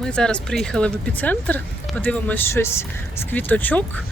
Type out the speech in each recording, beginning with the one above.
Ми зараз приїхали в епіцентр, подивимось щось з квіточок,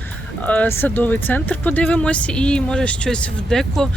садовий центр подивимось і може щось в деко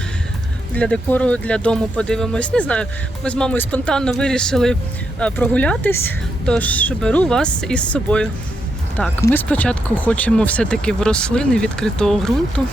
для декору для дому подивимось. Не знаю. Ми з мамою спонтанно вирішили прогулятись, тож беру вас із собою. Так, ми спочатку хочемо все-таки в рослини відкритого ґрунту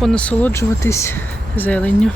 понасолоджуватись зеленню.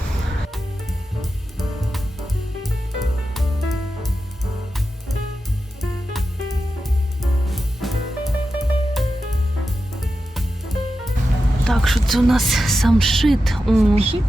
Це у нас самшит. Самшит?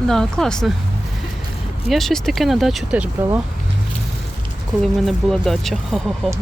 Да, класно. Я щось таке на дачу теж брала, коли в мене була дача. Хо-хо-хо.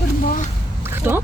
Верба. Хто?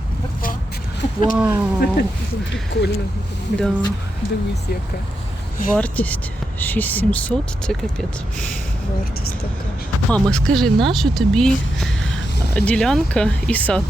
Вау! Прикольно. Да. Дивись, яка Вартість 6700 це капець. вартість така. Мама, скажи, нащо тобі е, ділянка і сад?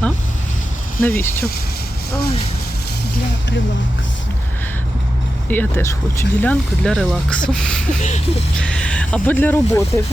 А? Навіщо? Ой, для релаксу. Я теж хочу ділянку для релаксу. Або для роботи.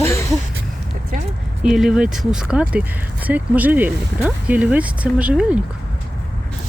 Ялівець лускатий це як можжевельник, так? Да? Ялівець це можжевельник.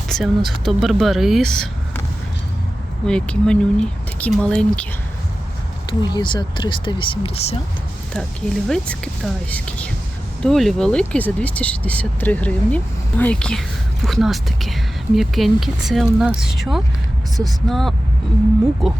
Це у нас хто? Барбарис. Ой, які манюні. Такі маленькі. Туї за 380. Так, ялівець китайський. Доволі великий за 263 гривні. Ой, які пухнастики м'якенькі. Це у нас що? Сосна муко.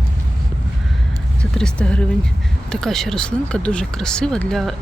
За 300 гривень. Така ще рослинка дуже красива для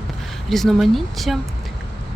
різноманіття.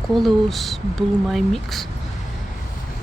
Колеус Blue My Mix.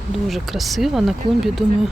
Дуже красива. На клумбі, думаю.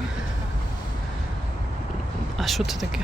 А що це таке?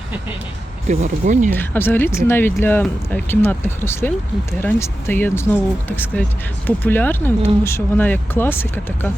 Пеларгонія. А взагалі це навіть для е, кімнатних рослин грань стає знову, так сказати, популярною, Мгм. тому що вона як класика, така,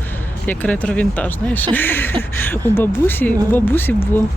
як ретро-вінтаж, знаєш. У бабусі, у бабусі було.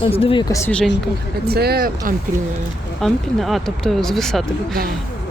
От диви, яка свіженька. Це ампільна. Ампільна, а, тобто звисати.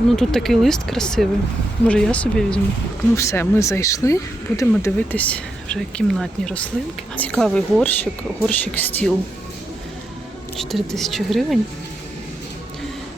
Ну тут такий лист красивий. Може я собі візьму. Ну все, ми зайшли. Будемо дивитись вже кімнатні рослинки. Цікавий горщик, горщик стіл. 4 тисячі гривень.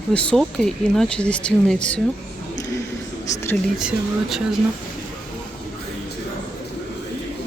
Високий, іначе зі стільницею. Стреліція величезна.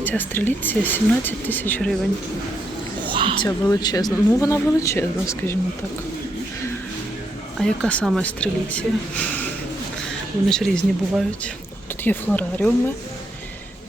Ця стреліція 17 тисяч гривень. Ця величезна. Ну вона величезна, скажімо так. А яка саме стреліція? Вони ж різні бувають. Тут є флораріуми.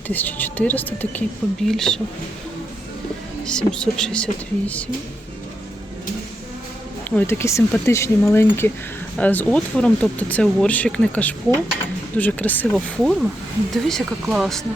1400 такий побільше. 768. Ой, такі симпатичні маленькі е, з отвором, тобто це горщик, не кашпо. Дуже красива форма. Дивись, яка класна.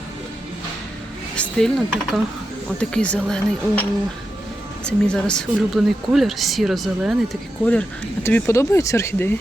Стильна така. Отакий зелений. О, це мій зараз улюблений колір, сіро-зелений такий колір. А тобі подобаються орхідеї?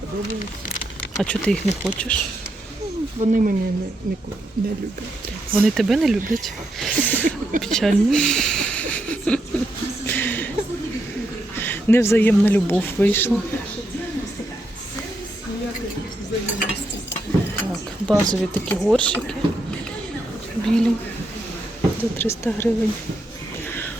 Подобається. А чого ти їх не хочеш? Вони мене не, не, не люблять. Вони тебе не люблять. Печально. Невзаємна любов вийшла. Так, базові такі горщики. Білі за 300 гривень.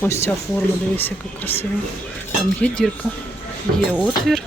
Ось ця форма, дивись, яка красива. Там є дірка, є отвір.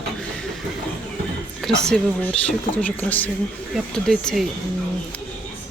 Красивий горщик, дуже красивий. Я б туди цей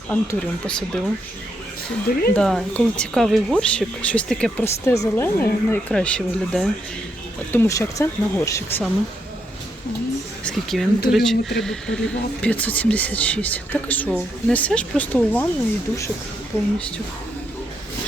антуріум посадила. Да, коли цікавий горщик, щось таке просте зелене найкраще виглядає. Тому що акцент на горщик саме. Скільки він, до речі, треба проливати. 576. Так і що? Несеш просто у ванну і душик повністю.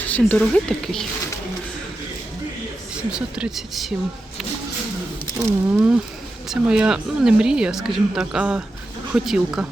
Щось він дорогий такий. 737. М, Це моя, ну не мрія, скажімо так, а хотілка.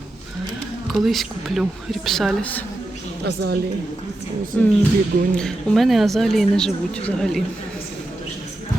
Колись куплю ріпсаліс. Азалії. У мене азалії не живуть взагалі.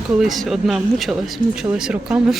Колись одна мучилась, мучилась роками.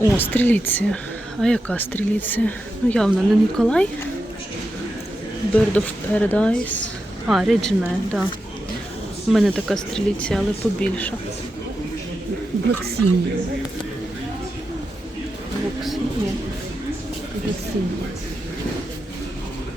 О, стріліція. А яка стріліція? Ну, явно не Ніколай. Bird of Paradise. А, Реджина, так. Да. У мене така стріліція, але побільша. Блаксінія. Боксія. Блаксінія.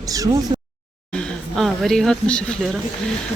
Що за? Варігатна шифлера.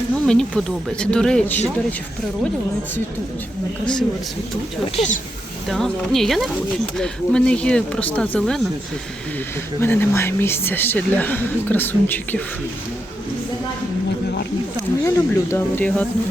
Ну, мені подобається. До речі, до речі, в природі вони цвітуть. Вони красиво цвітуть. Бачиш? Да. Ні, я не хочу. У мене є проста зелена. У мене немає місця ще для красунчиків. Ну, я люблю да, варігатну.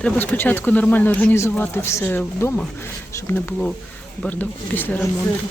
Треба спочатку нормально організувати все вдома, щоб не було бардаку після ремонту.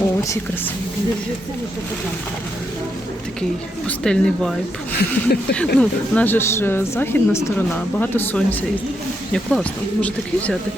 О, ці красиві. Такий пустельний вайб. ну, у нас же ж е, західна сторона, багато сонця. І... Ні, класно, може такий взяти.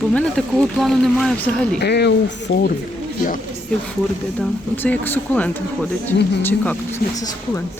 Бо в мене такого плану немає взагалі. Еуфорія. Євфорбі, да. Ну, це як сукулент виходить. Чи кактус? Ні, це сукулент.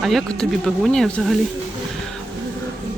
А як тобі бегонія взагалі?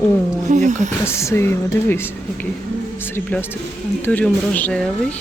О, яка красива. Дивись, який сріблястий. Антуріум рожевий.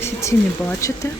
Всі ціни бачите.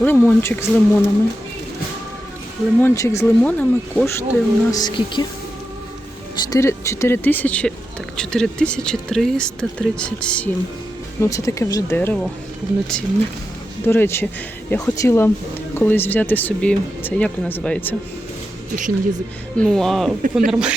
Лимончик з лимонами. Лимончик з лимонами коштує у нас скільки? 4, 4 тисячі, так, 4337. Ну, це таке вже дерево повноцінне. До речі, я хотіла колись взяти собі це як він називається? Язик. Ну, а по-нормальному.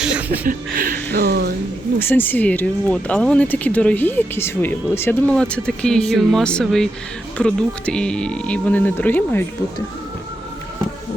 Ну, от. Але вони такі дорогі якісь виявилися. Я думала, це такий масовий продукт, і, і вони недорогі мають бути.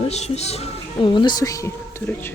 Але щось. О, вони сухі, до речі.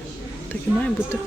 Так і має бути.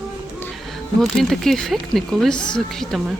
Ну, от він такий ефектний, коли з квітами.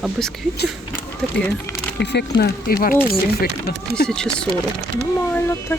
А без квітів таке. Ефектна і вартість Ого. ефектна. 1040. Нормально так.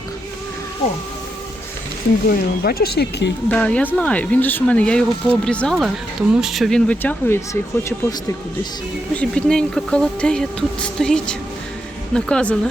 О. Сингоєво, бачиш який? Да, я знаю. Він же ж у мене, я його пообрізала, тому що він витягується і хоче повсти кудись. Боже, бідненька калатея тут стоїть. Наказана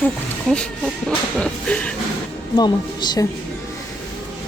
у кутку. Мама, ще.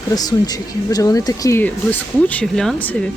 Красунчики. Боже, вони такі блискучі, глянцеві.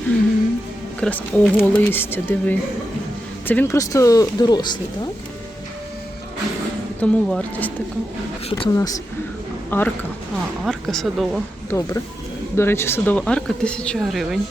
Крас... Ого, листя, диви. Це він просто дорослий, так? Тому вартість така. Що це у нас? Арка. А, арка садова. Добре. До речі, садова арка 1000 гривень.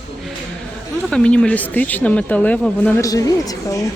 Ну, така мінімалістична, металева, вона не ржавіє цікаво.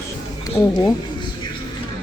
Ого.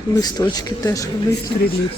Листочки теж великі.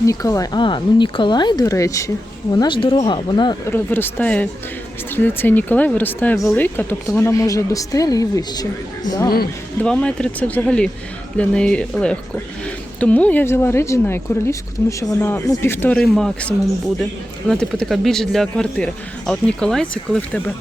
Ніколай. А, ну Ніколай, до речі, вона ж дорога. Вона виростає, стрілиця Ніколай виростає велика, тобто вона може до стелі і вище. Да. Два метри це взагалі для неї легко. Тому я взяла Реджіна і королівську, тому що вона ну, півтори максимум буде. Вона, типу, така більше для квартири. А от Ніколай це коли в тебе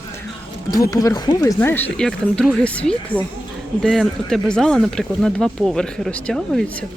двоповерховий, знаєш, як там друге світло, де у тебе зала, наприклад, на два поверхи розтягується,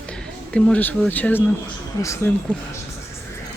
ти можеш величезну рослинку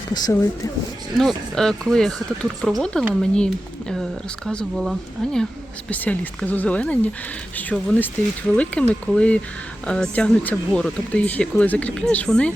поселити. Ну, е, коли я хататур проводила, мені е, розказувала Аня, спеціалістка з озеленення, що вони стають великими, коли е, тягнуться вгору. Тобто їх, коли закріпляєш, вони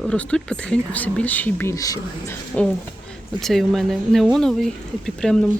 ростуть потихеньку все більші і більші. О, оцей у мене неоновий епіпремнум.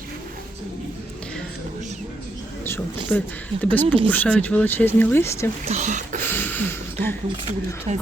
Що, тебе, тебе спокушають величезні листя?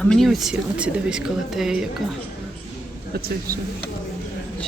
А мені оці, оці дивись, калатея яка. Оце все.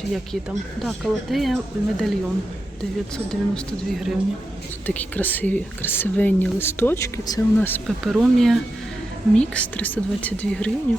Чи як її там? Да, калатея медальйон. 992 гривні. Тут такі красиві, красивенні листочки. Це у нас пеперомія мікс 322 гривні.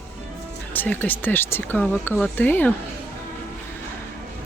Це якась теж цікава калатея.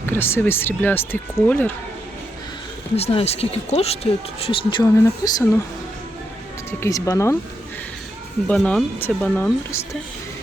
Красивий сріблястий колір. Не знаю скільки коштує, тут щось нічого не написано. Тут якийсь банан. Банан, це банан росте.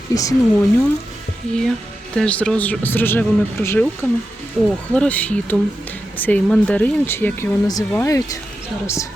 І сінгоніум є теж з, роз... з рожевими прожилками. О, хлорофітум. Цей мандарин, чи як його називають. Зараз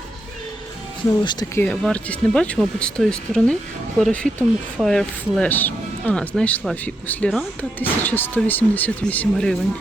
знову ж таки вартість не бачу, мабуть, з тої сторони. Хлорофітум Fire Flash. А, знайшла фікус лірата 1188 гривень.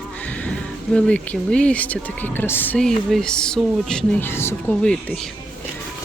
Великі листя, такий красивий, сочний, соковитий.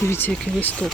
Дивіться, який листок.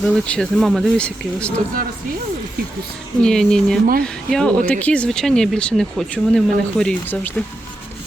Величезний. Мама, дивись, який листок. Зараз є фікус? Ні, ні, ні. Я отакі звичайні я більше не хочу. Вони в мене хворіють завжди.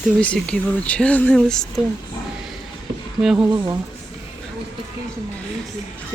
Дивись, який величезний листок. Моя голова.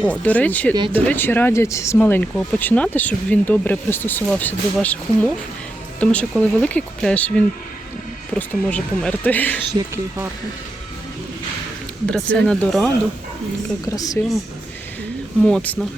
О, до речі, до речі, радять з маленького починати, щоб він добре пристосувався до ваших умов. Тому що коли великий купляєш, він просто може померти. Який гарний. Драцена дораду. Яка красива. Моцна.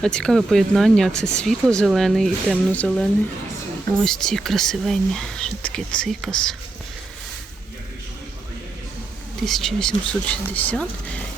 А цікаве поєднання це світло-зелений і темно-зелений. Ось ці красивенні. Що таке цикас. 1860.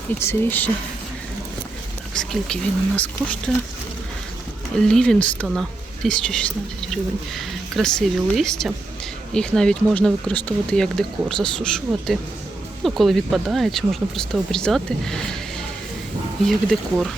І цей ще скільки він у нас коштує? Лівінстона 1016 гривень. Красиві листя. Їх навіть можна використовувати як декор, засушувати. Ну, коли відпадають, можна просто обрізати як декор.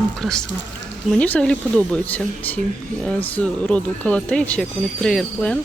Ну, краса. Мені взагалі подобаються ці е, з роду калатей, чи як вони Prayer Plant.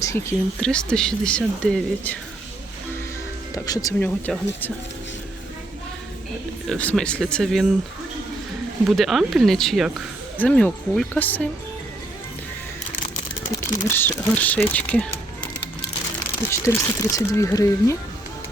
Скільки він? 369. Так, що це в нього тягнеться? В смислі, це він буде ампільний чи як? Заміокулькаси. Такі горш- горшечки. По 432 гривні.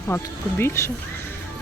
А, тут побільше.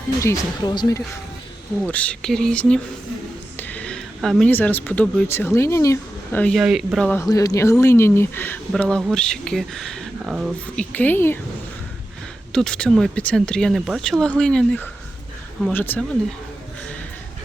Різних розмірів. Горщики різні. Мені зараз подобаються глиняні. Я брала глиняні, брала горщики в Ікеї. Тут в цьому епіцентрі я не бачила глиняних. Може, це вони?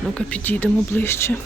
Ну-ка, підійдемо ближче.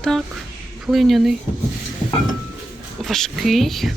Так, глиняний. Важкий.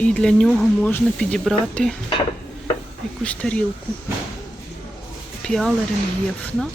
І для нього можна підібрати якусь тарілку. Піала рельєфна.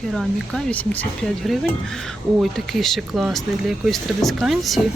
Кераміка 85 гривень. Ой, такий ще класний для якоїсь традисканції.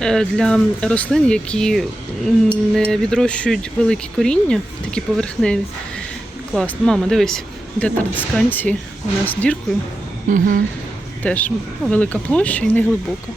Е, Для рослин, які не відрощують великі коріння, такі поверхневі. Класно. Мама, дивись, де традисканції у нас з діркою. Угу. Теж велика площа і не глибока.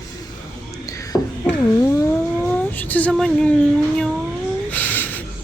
Це за манюня?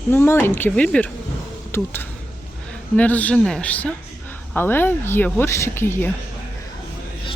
Ну, маленький вибір тут. Не розженешся, але є, горщики є.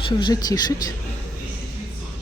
Що вже тішить.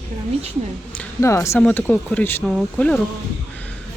Керамічне? Да, саме такого коричневого кольору.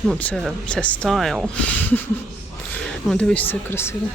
Ну, це, це стайл. Ну, дивись, це красиво.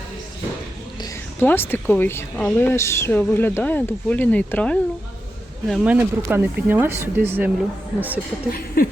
Пластиковий, але ж виглядає доволі нейтрально. У мене б рука не піднялась сюди землю насипати.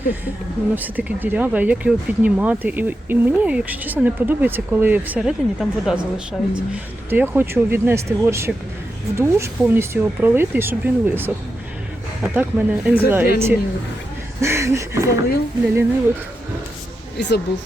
Воно все таки діряве, а як його піднімати? І, і мені, якщо чесно, не подобається, коли всередині там вода залишається. Тобто я хочу віднести горщик в душ, повністю його пролити, і щоб він висох. А так в мене anxiety. Залив Для лінивих. і забув.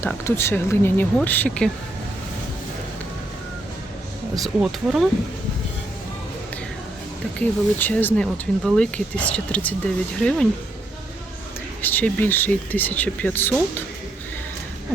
Так, тут ще глиняні горщики з отвором. Такий величезний, от він великий, 1039 гривень. Ще більший 1500.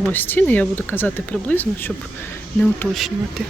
Ось ціни я буду казати приблизно, щоб не уточнювати.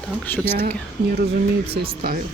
Так, що це Я таке? не розумію цей стайл.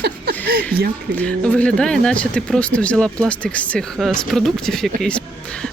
Як його Виглядає, наче ти просто взяла пластик з цих е, з продуктів якийсь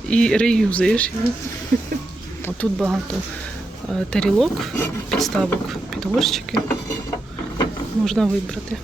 і реюзаєш його. Отут багато е, тарілок, підставок, під горщики. Можна вибрати.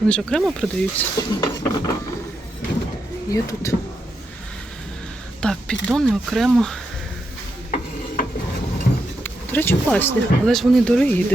Вони ж окремо продаються. Є тут. Так, піддони окремо. До речі, класні, але ж вони дорогі.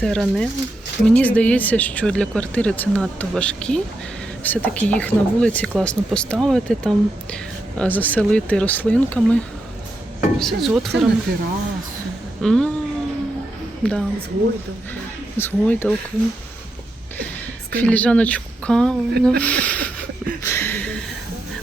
Теранео. Мені здається, що для квартири це надто важкі. Все-таки їх на вулиці класно поставити, там заселити рослинками. Все з Це на отвором. терасу. Да, З гойдом. з гойдалкою. Філіжаночку кави. ну.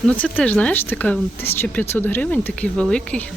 Ну це теж, знаєш, така 1500 гривень, такий великий.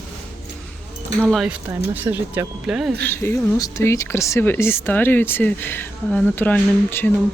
На лайфтайм, на все життя купляєш, і воно стоїть красиво, зістарюється е, натуральним чином.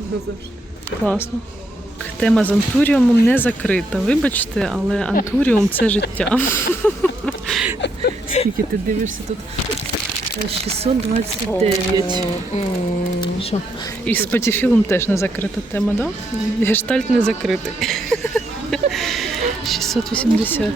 Класно. Тема з антуріумом не закрита. Вибачте, але антуріум це життя. Скільки ти дивишся тут? Е, 629. Що? І з патіфілом теж не закрита тема, так? Да? Гештальт не закритий. 680.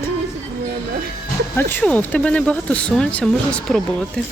А чого? В тебе небагато сонця, можна спробувати.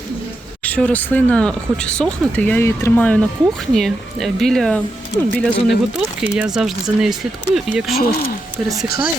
Якщо рослина хоче сохнути, я її тримаю на кухні е, біля, ну, біля зони готовки. Я завжди за нею слідкую, і якщо пересихає,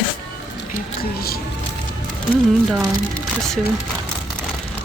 Який. угу, да, красиво.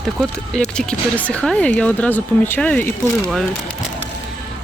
Так от, як тільки пересихає, я одразу помічаю і поливаю.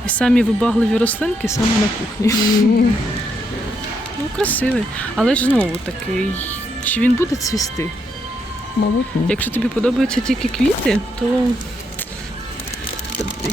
І самі вибагливі рослинки саме на кухні. Ну, красивий. Але ж знову таки, чи він буде цвісти? Мабуть, ні. Якщо тобі подобаються тільки квіти, то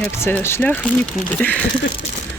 як це шлях в нікуди.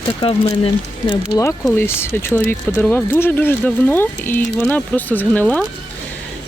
Така в мене була колись. Чоловік подарував дуже-дуже давно, і вона просто згнила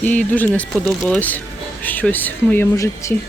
і дуже не сподобалось. Щось в моєму житті.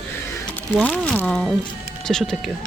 Вау! Це що таке?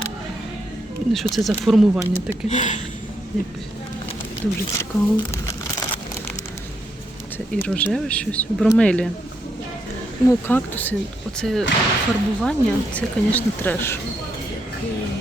Що це за формування таке? Дуже цікаво. Це і рожеве щось. Бромелія. Ну, кактуси, оце фарбування, це, звісно, треш.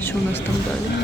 Що у нас там далі?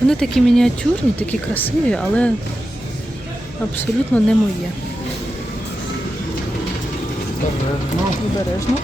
Вони такі мініатюрні, такі красиві, але абсолютно не моє. Обережно.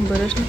Обережно.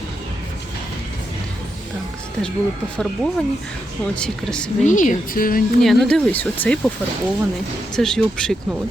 Так, це теж були пофарбовані. Оці красивенькі. Ні, це Ні, ну дивись, оцей пофарбований. Це ж його пшикнули.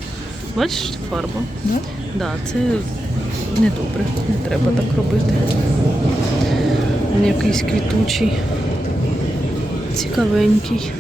Бачиш фарба? Да? Да, це недобре. Не треба так робити. Він якийсь квітучий, цікавенький.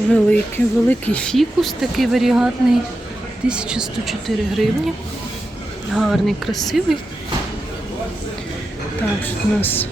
Великий, великий фікус, такий варігатний. 1104 гривні. Гарний, красивий. Так, що у нас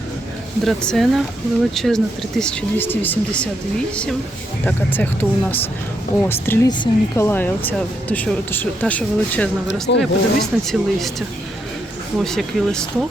драцена величезна, 3288. Так, а це хто у нас? О, стріліця Ніколая, оця, то, що, то, що, та, що величезна виростає. Подивись на ці листя. Ось який листок.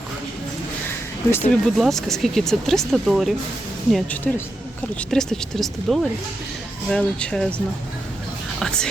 Ось тобі, будь ласка, скільки це? 300 доларів? Ні, 400. Коротше, 300-400 доларів. Величезна. А цей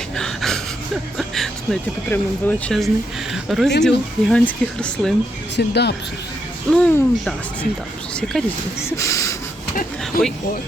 тут навіть потрібен величезний розділ гігантських рослин. Сідапсус. Ну, да, стендапсус. Яка різниця? Ой, Ой.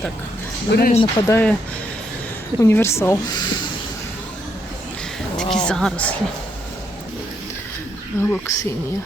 так. На мене нападає універсал. Такі зарослі. Галоксинія.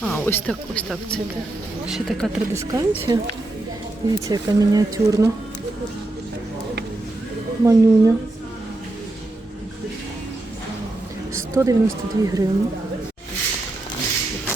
А, ось так, ось так. Це ще така традисканція. Дивіться, яка мініатюрна. Манюня. 192 гривні.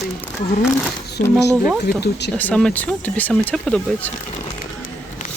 Цей ґрунт суміш квітучих. А саме цю? Тобі саме ця подобається?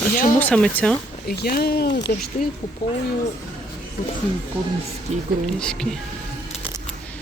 А Я- чому саме ця? Я завжди купую оцей корейський ґрунт.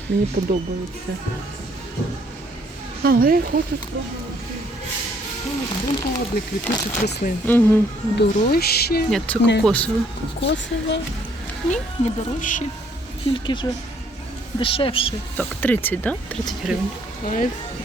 Мені подобається. Але я хочу спробувати. Ґрунт для квітучих рослин. Угу. Дорожче. Ні, це кокосове. Кокосове. Ні, не дорожче. Тільки ж дешевше. Так, 30, да? 30 гривень.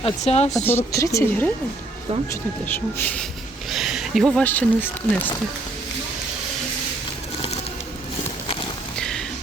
А ця 40 30 гривень? Так, чи не дешево? Його важче нести.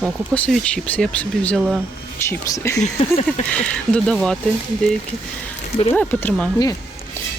О, кокосові чіпси. Я б собі взяла чіпси. Додавати деякі. Давай я потримаю. Ні.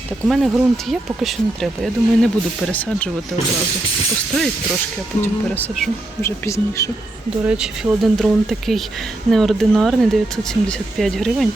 Так, у мене ґрунт є, поки що не треба. Я думаю, не буду пересаджувати одразу. Постоїть трошки, а потім пересаджу вже пізніше. До речі, філодендрон такий неординарний, 975 гривень.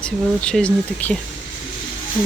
Ці величезні такі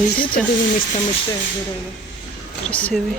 листя. Подивимось там ще здорове. Красивий.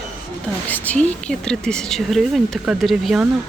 Так, стійки 3000 гривень, така дерев'яна.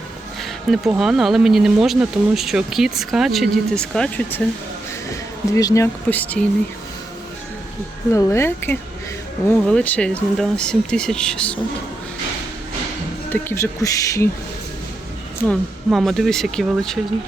Непогана, але мені не можна, тому що кіт скаче, діти скачуть. Це двіжняк постійний. Лелеки. О, величезні, да, 7600. Такі вже кущі. О, мама, дивись, які величезні.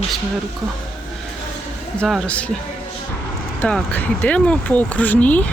Ось моя рука. Зарослі. Так, йдемо по окружній.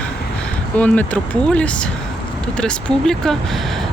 Вон Метрополіс, тут Республіка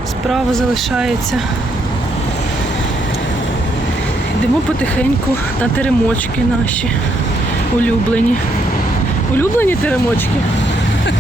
справа залишається. Йдемо потихеньку на теремочки наші улюблені. Улюблені теремочки?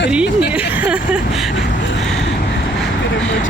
Рідні.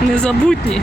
Незабутні.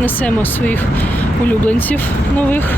Несемо своїх улюбленців нових.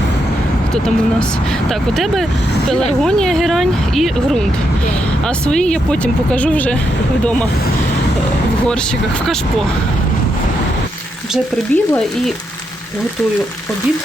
Хто там у нас? Так, у тебе пеларгонія, герань і ґрунт. А свої я потім покажу вже вдома е, в горщиках, в кашпо. Вже прибігла і готую обід.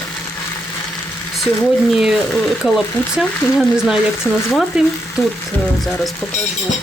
Сьогодні е, калапуця, я не знаю, як це назвати. Тут е, зараз покажу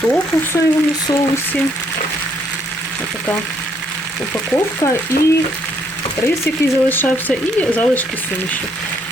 тофу в соєвому соусі. Така упаковка і рис, який залишався, і залишки суміші.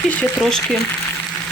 І ще трошки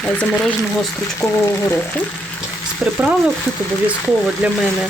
е, замороженого стручкового гороху. З приправок тут обов'язково для мене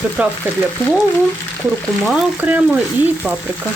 приправка для плову, куркума окремо і паприка.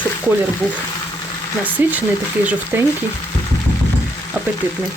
Щоб колір був насичений, такий жовтенький, апетитний.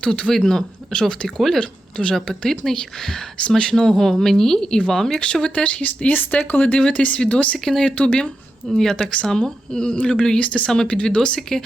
Тут видно жовтий колір, дуже апетитний. Смачного мені і вам, якщо ви теж їсте, коли дивитесь відосики на Ютубі. Я так само люблю їсти саме під відосики.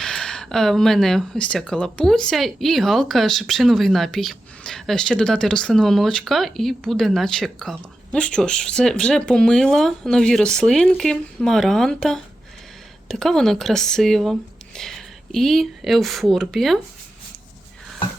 Е, В мене ось ця калапуця і галка шипшиновий напій. Е, Ще додати рослинного молочка і буде наче кава. Ну що ж, вже, вже помила нові рослинки, маранта. Така вона красива. І еуфорбія.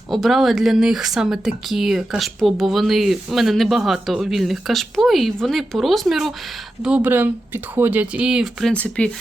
Обрала для них саме такі кашпо, бо вони в мене небагато вільних кашпо, і вони по розміру добре підходять. І, в принципі,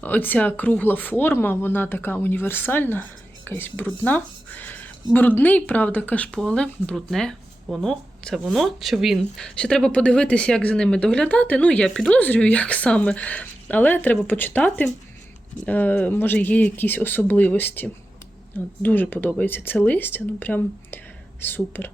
оця кругла форма, вона така універсальна, якась брудна. Брудний, правда, кашпо, але брудне. Воно, це воно чи він. Ще треба подивитись, як за ними доглядати. Ну, я підозрюю, як саме, але треба почитати. Е, може, є якісь особливості. Дуже подобається це листя, ну прям супер.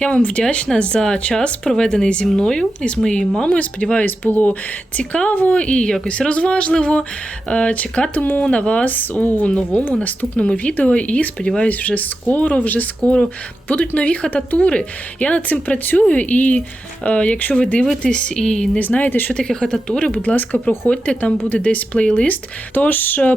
Я вам вдячна за час, проведений зі мною і з моєю мамою. Сподіваюсь, було цікаво і якось розважливо. Е, Чекатиму на вас у новому наступному відео. І сподіваюсь, вже скоро, вже скоро будуть нові хататури. Я над цим працюю, і е, якщо ви дивитесь і не знаєте, що таке хататури, будь ласка, проходьте, там буде десь плейлист. Тож е,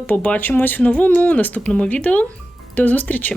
побачимось в новому наступному відео. До зустрічі!